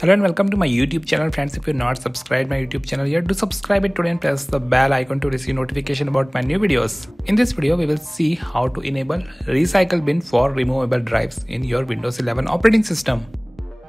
Hello and welcome to my YouTube channel friends. If you're not subscribed my YouTube channel yet, do subscribe it today and press the bell icon to receive notification about my new videos. In this video, we will see how to enable recycle bin for removable drives in your Windows 11 operating system.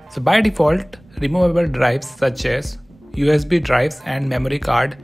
So by default, removable drives such as USB drives and memory card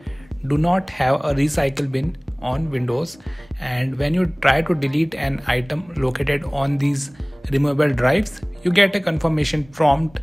do not have a recycle bin on Windows and when you try to delete an item located on these removable drives, you get a confirmation prompt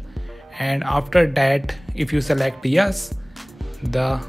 and after that if you select yes the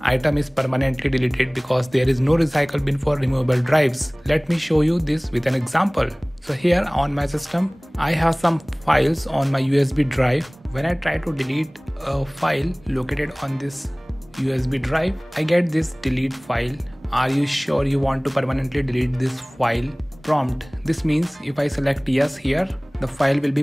item is permanently deleted because there is no recycle bin for removable drives. Let me show you this with an example. So here on my system i have some files on my usb drive. When i try to delete a file located on this usb drive i get this delete file. Are you sure you want to permanently delete this file prompt? This means if i select yes here the file will be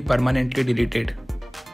permanently deleted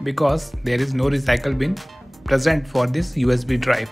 because there is no recycle bin present for this USB drive.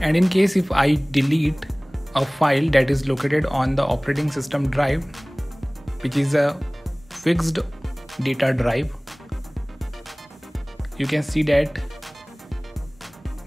And in case if I delete a file that is located on the operating system drive, which is a fixed data drive, you can see that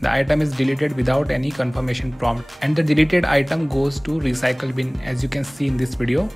the item is deleted without any confirmation prompt and the deleted item goes to recycle bin as you can see in this video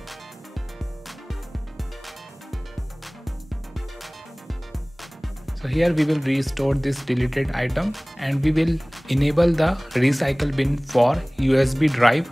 So here we will restore this deleted item and we will enable the recycle bin for USB drive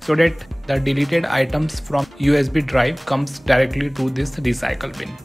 so that the deleted items from USB drive comes directly to this recycle bin.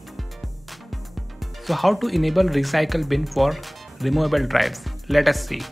So how to enable recycle bin for removable drives? Let us see.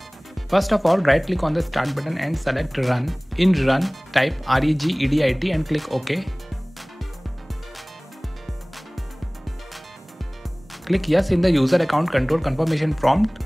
First of all, right click on the start button and select run. In run, type regedit and click OK Click yes in the user account control confirmation prompt.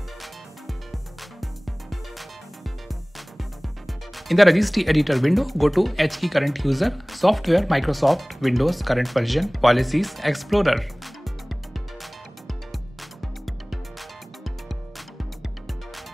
In the registry editor window, go to H key current user, software, Microsoft, Windows, current version, policies, Explorer.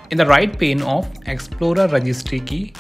In the right pane of Explorer registry key,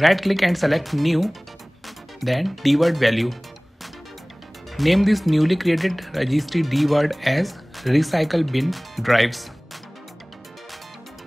right click and select new, then dword value. Name this newly created registry dword as recycle bin drives.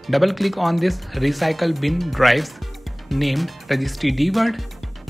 Double click on this recycle bin drives named registry dword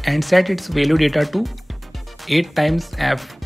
and set its value data to 8 times f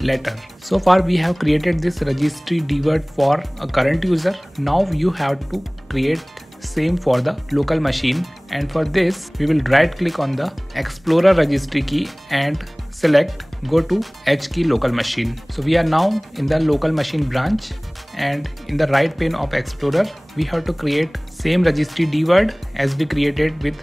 letter. So far we have created this registry dword for a current user. Now you have to create same for the local machine and for this we will right click on the explorer registry key and select go to H key local machine. So we are now in the local machine branch and in the right pane of Explorer, we have to create same registry dword as we created with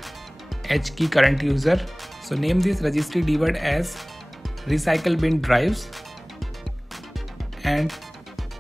H key current user. So name this registry dword as recycle bin drives and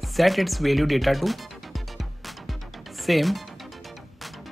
set its value data to same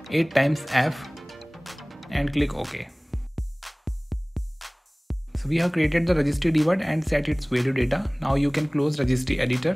8 times F and click OK. So we have created the registry dword and set its value data. Now you can close registry editor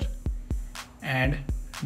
and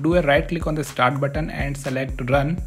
do a right click on the start button and select run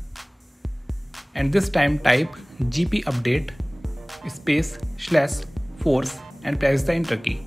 and this time type gp update space slash force and press the enter key.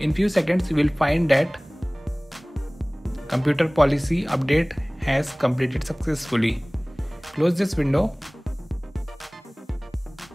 In few seconds you will find that computer policy update has completed successfully. Close this window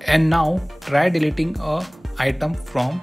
and now try deleting a item from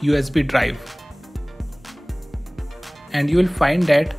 USB drive. And you will find that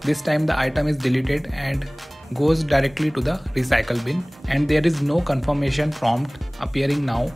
this time the item is deleted and goes directly to the recycle bin. And there is no confirmation prompt appearing now.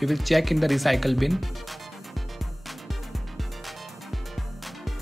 We will check in the recycle bin.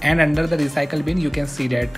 And under the recycle bin you can see that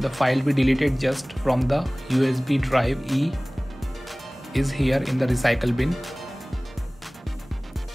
the file we deleted just from the USB drive E is here in the recycle bin.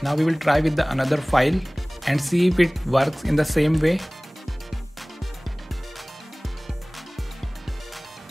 Now we will try with the another file and see if it works in the same way.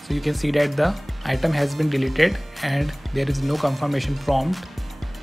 So you can see that the item has been deleted and there is no confirmation prompt.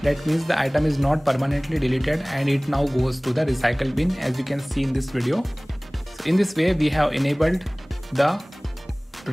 That means the item is not permanently deleted and it now goes to the recycle bin as you can see in this video. So in this way we have enabled the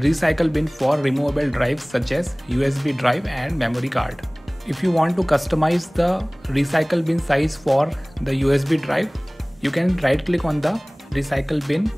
recycle bin for removable drives such as USB drive and memory card. If you want to customize the recycle bin size for the USB drive, you can right click on the recycle bin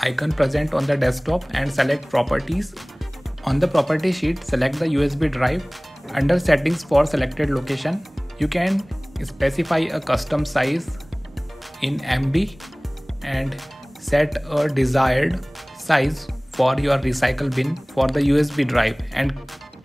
icon present on the desktop and select properties. On the property sheet, select the USB drive. Under settings for selected location, you can specify a custom size in MB and set a desired size for your recycle bin for the USB drive and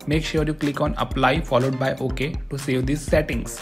make sure you click on apply followed by OK to save these settings.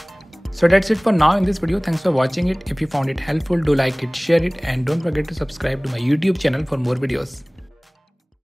So that's it for now in this video. Thanks for watching it. If you found it helpful, do like it, share it and don't forget to subscribe to my YouTube channel for more videos.